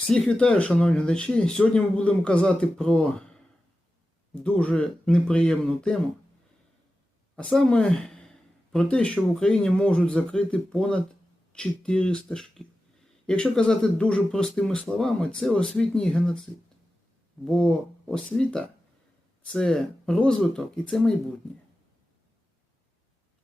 Всіх вітаю, шановні глядачі. Сьогодні ми будемо казати про дуже неприємну тему, а саме про те, що в Україні можуть закрити понад 400 шкіл. Якщо казати дуже простими словами, це освітній геноцид. Бо освіта це розвиток і це майбутнє.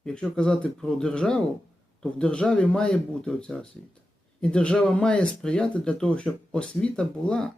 Якщо казати про державу, то в державі має бути оця освіта. І держава має сприяти для того, щоб освіта була,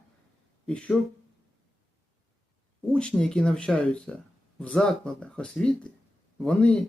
і щоб учні, які навчаються в закладах освіти, вони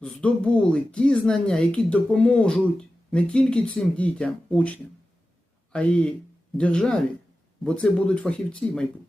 здобули ті знання, які допоможуть не тільки цим дітям, учням, а й державі, бо це будуть фахівці майбутні.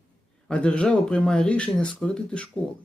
А держава приймає рішення скоротити школи.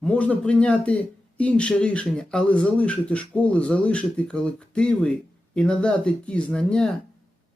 Можна прийняти інше рішення, але залишити школи, залишити колективи і надати ті знання,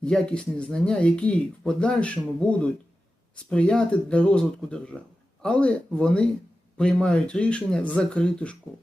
якісні знання, які в подальшому будуть сприяти для розвитку держави. Але вони приймають рішення закрити школи.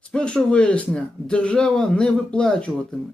З 1 вересня держава не виплачуватиме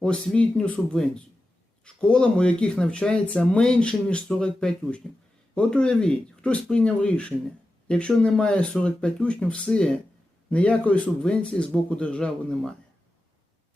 освітню субвенцію школам, у яких навчається менше, ніж 45 учнів. От уявіть, хтось прийняв рішення. Якщо немає 45 учнів, все, ніякої субвенції з боку держави немає.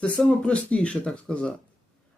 Це саме простіше, так сказати.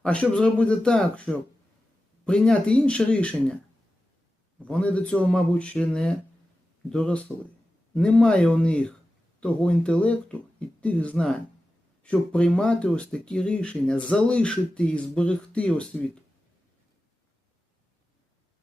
А щоб зробити так, щоб прийняти інше рішення, вони до цього, мабуть, ще не доросли. Немає у них того інтелекту і тих знань, щоб приймати ось такі рішення, залишити і зберегти освіту.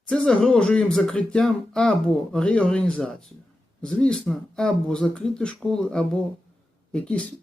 Це загрожує їм закриттям або реорганізацією. Звісно, або закрити школи, або якісь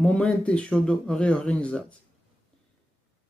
моменти щодо реорганізації.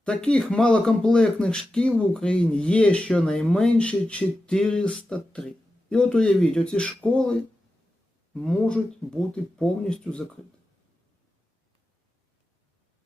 Таких малокомплектних шкіл в Україні є щонайменше 403. І от уявіть, оці школи можуть бути повністю закриті.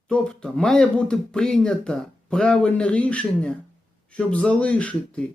Тобто має бути прийнято правильне рішення, щоб залишити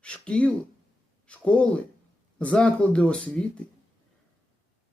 шкіл, школи, заклади освіти,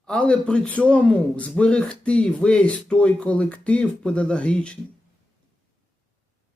але при цьому зберегти весь той колектив педагогічний,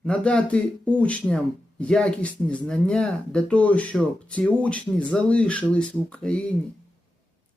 надати учням якісні знання для того, щоб ці учні залишились в Україні,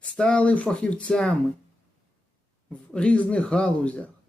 стали фахівцями в різних галузях.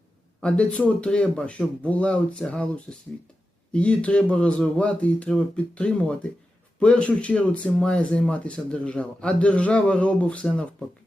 А для цього треба, щоб була оця галузь освіти. Її треба розвивати, її треба підтримувати. В першу чергу цим має займатися держава, а держава робить все навпаки.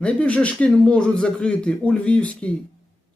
Найбільше шкіл можуть закрити у Львівській,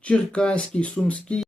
Черкаській, Сумській.